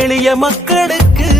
எளிய மக்களுக்கு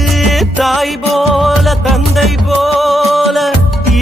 தாய் போல தந்தை போல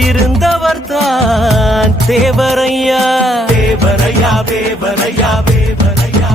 இருந்தவர் தான் தேவரையா. தேவரையா தேவரையா தேவரையா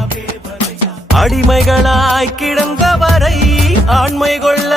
அடிமைகளாய் கிடந்தவரை ஆண்மை கொள்ள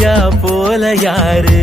தேவரையா போல யாரு?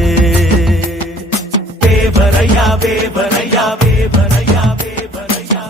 தேவரையா தேவரையா தேவரையா தேவரையா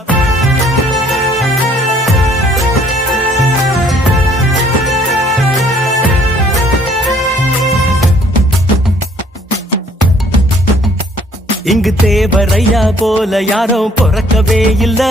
இங்கு தேவரையா போல யாரும் பிறக்கவே இல்ல.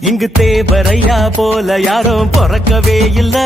இங்கு தேவரையா போல யாரும் பிறக்கவே இல்ல.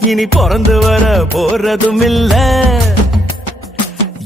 இனி பிறந்து வர போறதும் இல்ல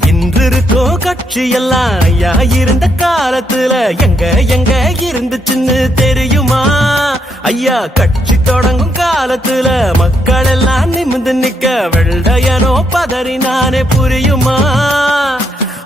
இன்று இருக்கோம் கட்சி எல்லாம் ஐயா இருந்த காலத்துல எங்க எங்க இருந்துச்சுன்னு தெரியுமா? ஐயா கட்சி தொடங்கும் காலத்துல மக்கள் எல்லாம் நிமிந்து நிக்க வெள்ளையனோ பதறினானே புரியுமா?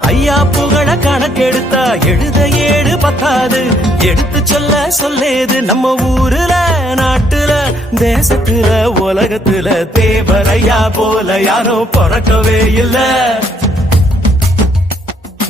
ஐயா புகழ கணக்கெடுத்தா எழுத ஏடு பத்தாது. எடுத்து சொல்ல சொல்லேது நம்ம ஊருல நாட்டுல. தேசத்துல உலகத்துல தேவரையா போல யாரும் பிறக்கவே இல்ல.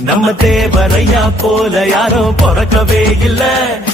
நம்ம தேவரையா போல யாரும் பிறக்கவே இல்ல.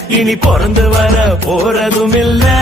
இனி பிறந்து வர போறதும் இல்லை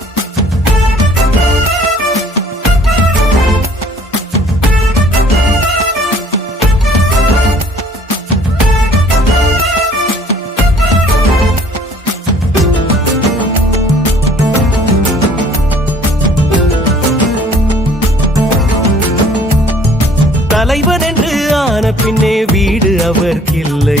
பின்னே வீடு அவர்க்கில்லை.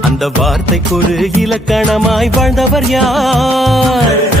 அந்த வார்த்தைக்கு ஒரு இலக்கணமாய் வாழ்ந்தவர் யார்?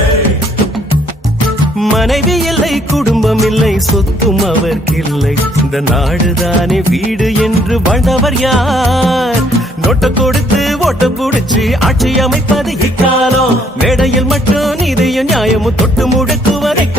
மனைவி இல்லை குடும்பம் இல்லை சொத்தும் அவர்க்கில்லை. இந்த நாடுதானே வீடு என்று வாழ்ந்தவர் யார்? நோட்ட கொடுத்து ஓட்ட புடிச்சு ஆட்சி அமைப்பது இக்காலம். மேடையில் மட்டும் நீதியும் நியாயமும் தொட்டு முடுக்குவரை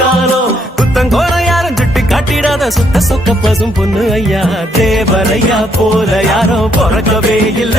காட்டிடாத சுத்த சொக்க பசும் பொண்ணு ஐயா. தேவரையா போல யாரும் பிறக்கவே இல்ல.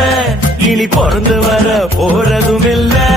இனி பிறந்து வர போறதும் இல்லை.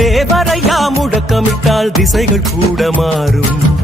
தேவரையா முழக்கமிட்டால் திசைகள் கூட மாறும்.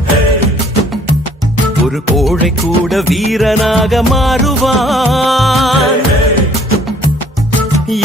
ஒரு கோழை கூட வீரனாக மாறுவான்.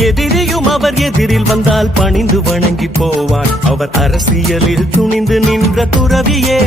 எதிரியும் அவர் எதிரில் வந்தால் பணிந்து வணங்கி போவான். அவர் அரசியலில் துணிந்து நின்ற துறவியே.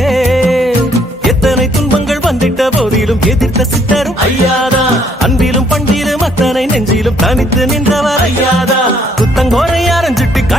எத்தனை துன்பங்கள் வந்திட்ட போதிலும் எதிர்த்த சித்தரும் ஐயாதா அன்பிலும் பண்டிலும் அத்தனை நெஞ்சிலும் தனித்து நின்றவர் ஐயாதா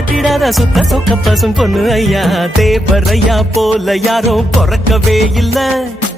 காட்டிடாத சுத்த சொக்க பசும் பொண்ணு ஐயா. தேவர் ஐயா போல யாரும் பிறக்கவே இல்ல.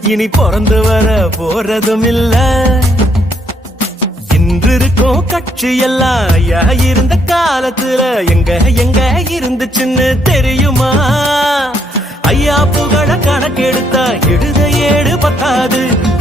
இனி பிறந்து வர போறதும் இல்ல. இன்று இருக்கும் கட்சி எல்லாம் ஐயா இருந்த காலத்துல எங்க எங்க இருந்துச்சுன்னு தெரியுமா? ஐயா புகழ கணக்கெடுத்தா எழுத ஏடு பத்து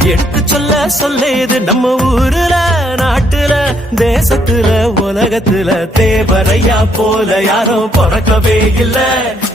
எடுத்து சொல்ல சொல்லேது நம்ம ஊருல நாட்டுல தேசத்துல உலகத்துல தேவரையா போல யாரும் பிறக்கவே இல்ல.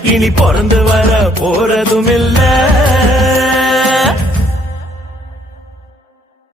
இனி பிறந்து வர போறதும் இல்லை.